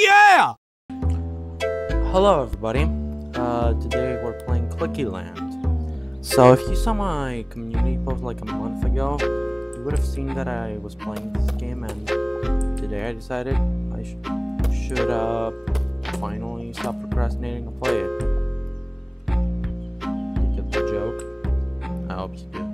yeah! Hello everybody. Uh, today we're playing Clicky Land. So if you saw my community post like a month ago, you would have seen that I was playing this game and today I decided I sh should uh, finally stop procrastinating and play it. You get the joke? I hope you do.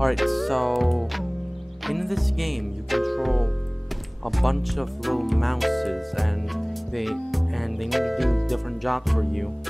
Alright, so in this game you control a bunch of little mouses and they and they need to do different jobs for you.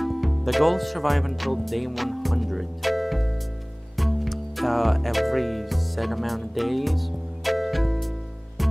The goal is survive until day 100. Uh, every set amount of days,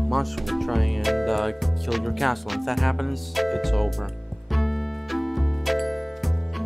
monster will try and uh, kill your castle. If that happens, it's over.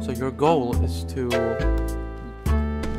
So your goal is to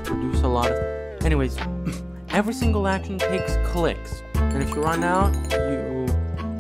produce a lot of. Anyways, every single action takes clicks, and if you run out, you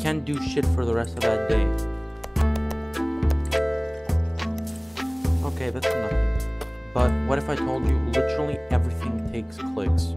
can't do shit for the rest of that day. Okay, that's nothing. But what if I told you literally everything takes clicks?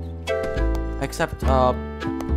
Except, uh,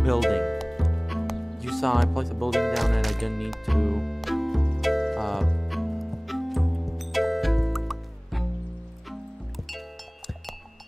building. You saw I placed a building down and I didn't need to, uh,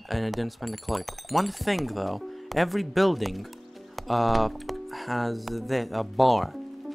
and I didn't spend a click. One thing though, every building, uh, has the, a bar.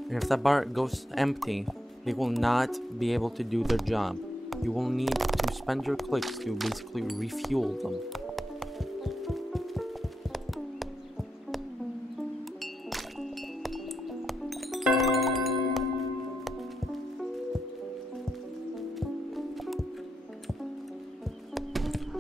And if that bar goes empty, they will not be able to do their job. You will need to spend your clicks to basically refuel them.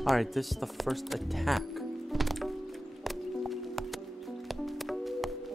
Alright, this is the first attack.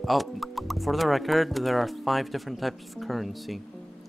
Oh, for the record, there are five different types of currency.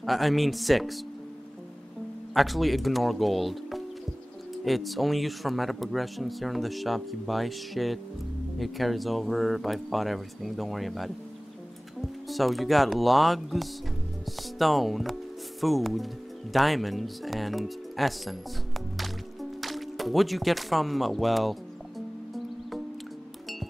I, I mean six. Actually, ignore gold. It's only used for meta progression. Here in the shop, you buy shit. It carries over. I've bought everything. Don't worry about it. So you got logs, stone, food, diamonds, and essence. Wood you get from, uh, well,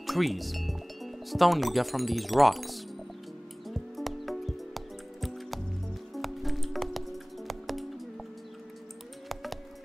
trees. Stone you get from these rocks.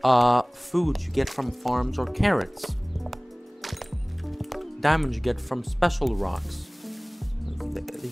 Uh, food you get from farms or carrots. Diamonds you get from special rocks.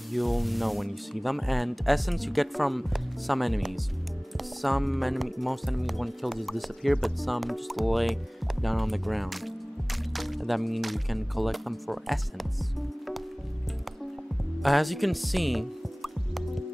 You'll know when you see them. And essence you get from some enemies. Some enemy, most enemies when killed just disappear, but some just lay down on the ground. And that means you can collect them for essence. As you can see,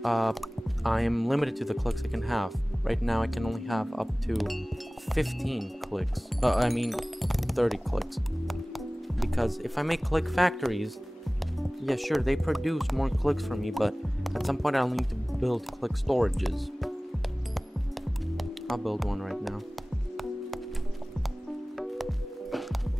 uh, I am limited to the clicks I can have. Right now I can only have up to 15 clicks. Uh, I mean 30 clicks. Because if I make click factories, yeah sure they produce more clicks for me, but at some point I'll need to build click storages. I'll build one right now.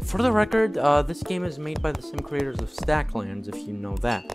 For the record, uh, this game is made by the sim creators of Stacklands, if you know that.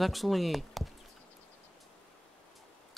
Actually...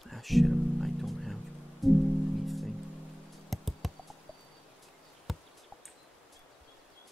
Ah shit, I don't have anything.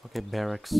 Okay, barracks.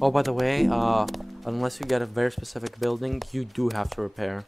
Oh, by the way, uh, unless you get a very specific building, you do have to repair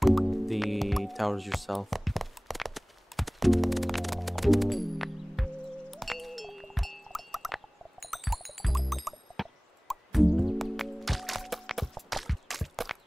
the towers yourself.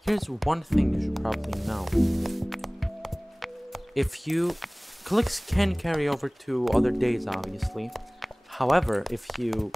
Here's one thing you should probably know. If you... Clicks can carry over to other days, obviously. However, if you...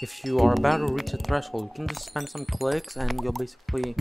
If you are about to reach a threshold, you can just spend some clicks and you'll basically...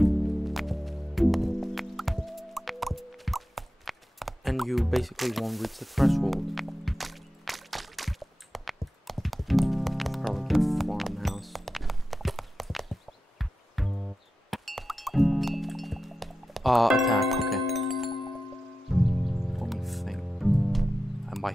And you basically won't reach the threshold.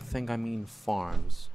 Think I mean farms.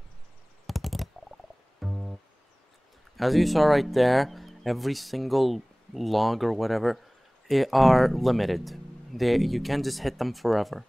As you saw right there, every single log or whatever eh, are limited. They you can't just hit them forever.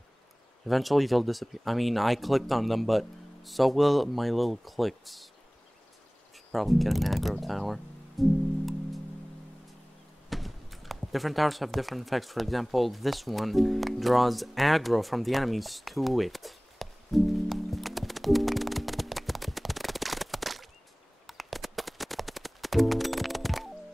Eventually they'll disappear. I mean, I clicked on them, but so will my little clicks. Should probably get an aggro tower. Different towers have different effects. For example, this one draws aggro from the enemies to it.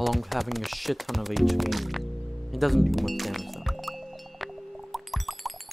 Along with having a shit ton of HP. It doesn't do much damage though.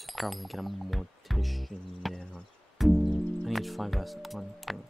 Should probably get a mortician now. I need five assets. One, two,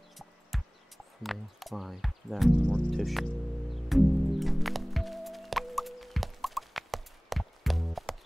four, five. There, mortician.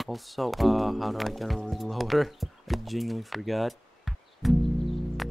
Also, uh, how do I get a reloader? I genuinely forgot.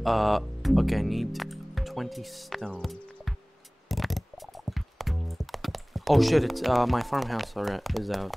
Uh, okay, I need 20 stone. Oh shit, it's, uh, my farmhouse is out.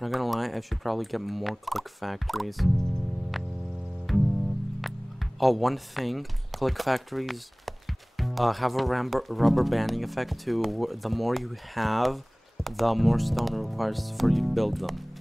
Not gonna lie, I should probably get more click factories. Oh, one thing, click factories uh, have a rubber, banding effect to the more you have, the more stone it requires for you to build them.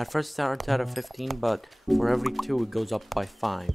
I first started at a 15, but for every 2 it goes up by 5.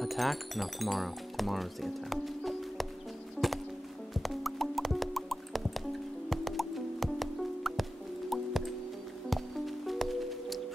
Attack? No, tomorrow. Tomorrow's the attack.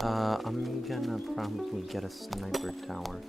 Uh, I'm gonna probably get a sniper tower.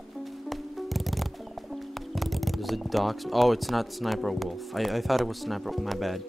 It dox? Oh, it's not sniper wolf. I, I thought it was sniper. My bad.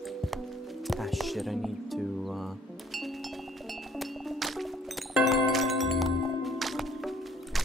Ah, shit. I need to. Uh...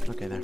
Okay, there.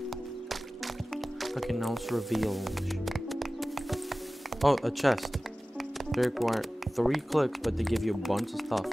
Okay, now let's reveal. Oh, a chest. They require three clicks, but they give you a bunch of stuff.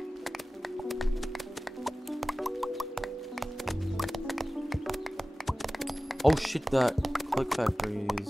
Oh shit, that click factory is...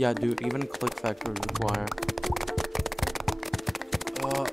Yeah, dude, even click factories require... Uh,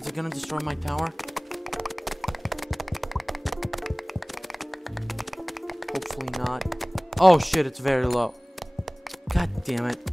is it gonna destroy my tower? Hopefully not. Oh shit, it's very low. God damn it.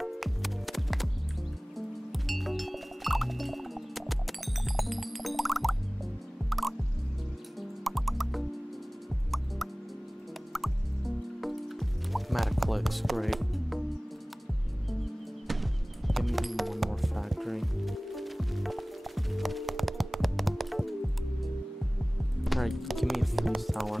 Alright, give me a freeze tower.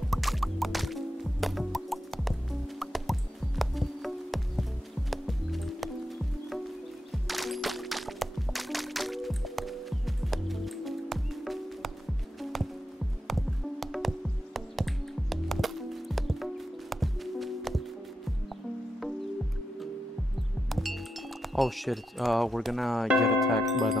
Oh shit, uh, we're gonna get attacked by the...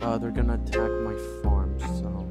Uh, they're gonna attack my farm, so...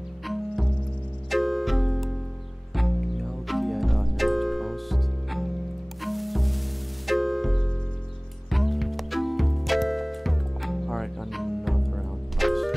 Alright, another outpost.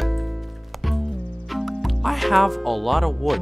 I have a lot of wood.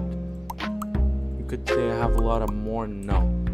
You could say I have a lot of more, no.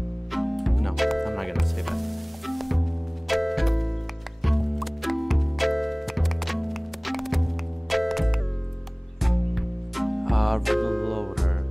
Reloader.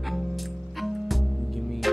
Give me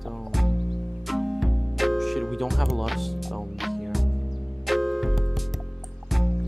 stone. Shit, we don't have a lot of stone here.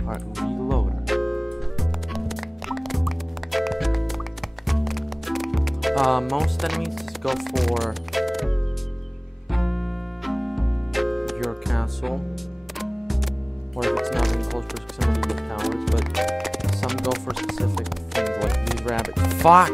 Alright, reloader. Uh, most enemies just go for Fuck.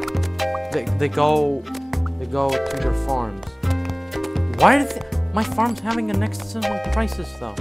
They, they go... They go to their farms. Why did My farm's having a next crisis, though.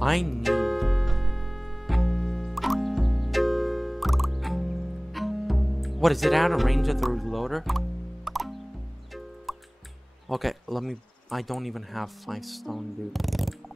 I need... What, is it out of range of the loader? Okay, let me I don't even have five stone, dude.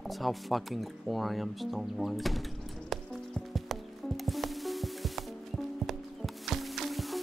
That's how fucking poor I am stone wise.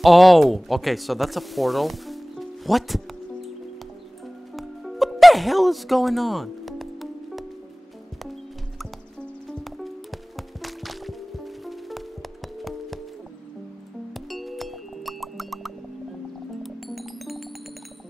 Oh, okay, so that's a portal. What? What the hell is going on?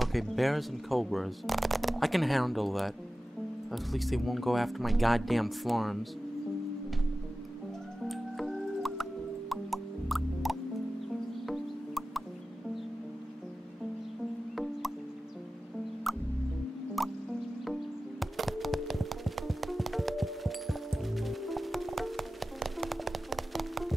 Okay, bears and cobras. I can handle that. At least they won't go after my goddamn farms.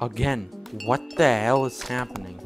Again, what the hell is happening?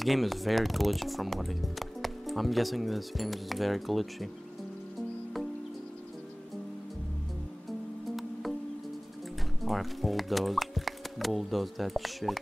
This game is very glitchy from what I... I'm guessing this game is very glitchy. Alright, bulldoze. Bulldoze that shit.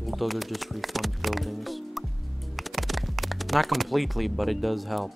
Bulldozer just refund buildings. Not completely, but it does help.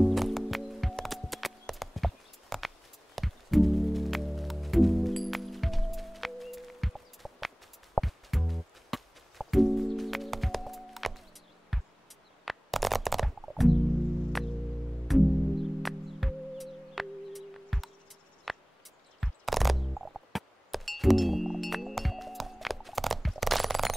you.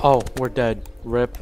Oh, we're dead. Rip.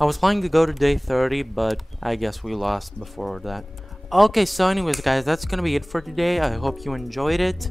I was planning to go to day 30, but I guess we lost before that. Okay, so anyways, guys, that's gonna be it for today. I hope you enjoyed it.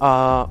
Uh,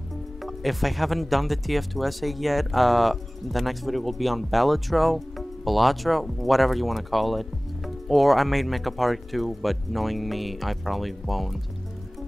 if I haven't done the TF2 essay yet, uh, the next video will be on Balatro, Balatra, whatever you want to call it. Or I might make a part 2, but knowing me, I probably won't.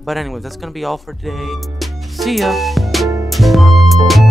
But anyways, that's gonna be all for today. See ya!